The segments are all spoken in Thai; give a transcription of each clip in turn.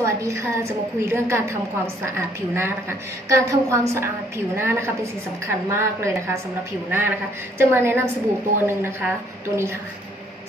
สวัสดีค่ะ จะมาคุยเรื่องการทำความสะอาดผิวหน้านะคะ การทำความสะอาดผิวหน้านะคะ เป็นสิ่งสำคัญมากเลยนะคะสำหรับผิวหน้านะคะ จะมาแนะนำสบู่ตัวหนึ่งนะคะ ตัวนี้ค่ะ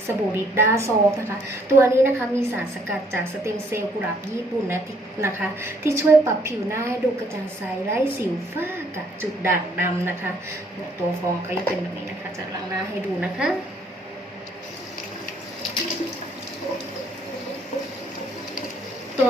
สบู่ลิดด้าโซฟนะคะ ตัวนี้นะคะมีสารสกัดจากสเต็มเซลล์กุหลาบญี่ปุ่นนะที่นะคะ ที่ช่วยปรับผิวหน้าให้ดูกระจ่างใสไร้สิวฝ้ากระจุดด่างดำนะคะ ตัวฟองก็จะเป็นแบบนี้นะคะจะล้างหน้าให้ดูนะคะ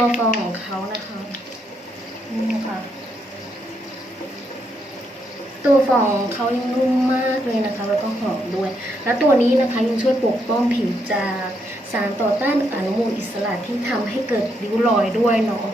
ตัวฟองของเขานะคะ นี่นะคะ ตัวฟองของเขายังนุ่มมากเลยนะคะ แล้วก็หอมด้วย แล้วตัวนี้นะคะยังช่วยปกป้องผิวจากสารต่อต้านอนุมูลอิสระที่ทำให้เกิดริ้วรอยด้วยเนาะ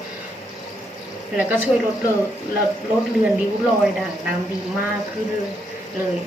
แล้วก็ช่วยลดเลอลดลดเลือนริ้วรอยด่างดำดีมากขึ้นเลย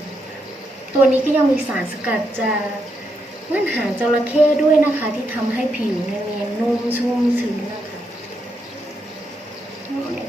ตัวนี้ก็ยังมีสารสกัดจากเงื่อนหางจระเข้ด้วยนะคะ ที่ทำให้ผิวเนียนนุ่มชุ่มชื้นนะคะ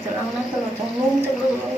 จะล้าหน้าตลอดจะนุ่มจังเลย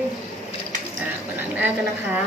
อ่ามาล้างหน้ากันนะคะ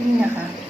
นี่นะคะ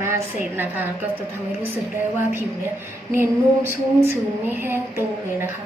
มาเสร็จนะคะ ก็จะทำให้รู้สึกได้ว่าผิวเนี่ยเนียนนุ่มชุ่มชื้นไม่แห้งตึงเลยนะคะ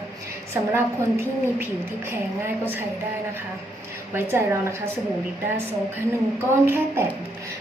สำหรับคนที่มีผิวที่แพ้ง่ายก็ใช้ได้นะคะ ไว้ใจเรานะคะสบู่ลิปด้าโซค่ะหนึ่งก้อนแค่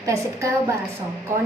8 89 บาท 2 ก้อน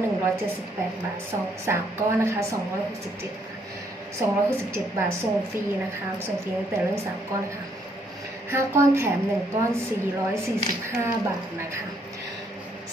178 บาท 2 3 ก้อนนะคะ 267 267 บาทส่งฟรีนะคะส่งฟรีตั้งแต่เริ่ม3ก้อนค่ะ5ก้อนแถม 1 ก้อน 445 บาทนะคะ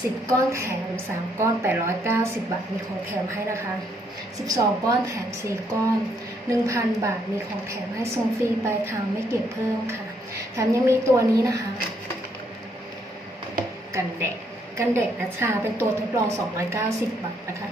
10 ก้อนแถม 3 ก้อน 890 บาทมีของแถมให้นะคะ 12 ก้อนแถม 4 ก้อน 1,000 บาทมีของแถมให้ส่งฟรีปลายทางไม่เก็บเพิ่มค่ะ แถมยังมีตัวนี้นะคะ กันแดดกันแดดนะชาเป็นตัวทดลอง 290 บาทนะคะ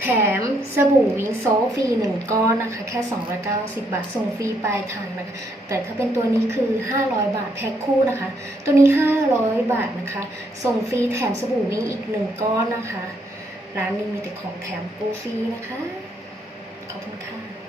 แถมสบู่วิงโซฟรีหนึ่งก้อนนะคะ แค่ 290 บาท ส่งฟรีปลายทางนะคะ แต่ถ้าเป็นตัวนี้คือ 500 บาทแพ็คคู่นะคะ ตัวนี้ 500 บาทนะคะ ส่งฟรีแถมสบู่วิงอีกหนึ่งก้อนนะคะ ร้านนี้มีแต่ของแถมปูฟรีนะคะ ขอบคุณค่ะ